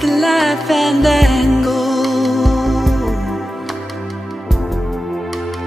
the light fandango.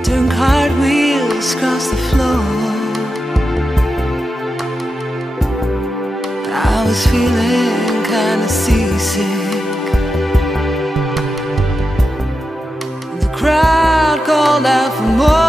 Turn cartwheels across the floor. I was feeling kinda seasick. The crowd called out for more.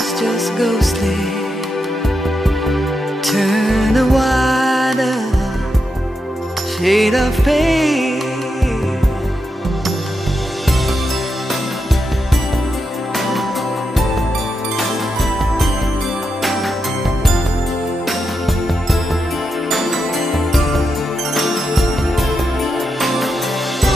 was just ghostly. Turn the wider shade of pain.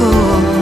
Oh.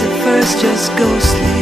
at first just ghostly.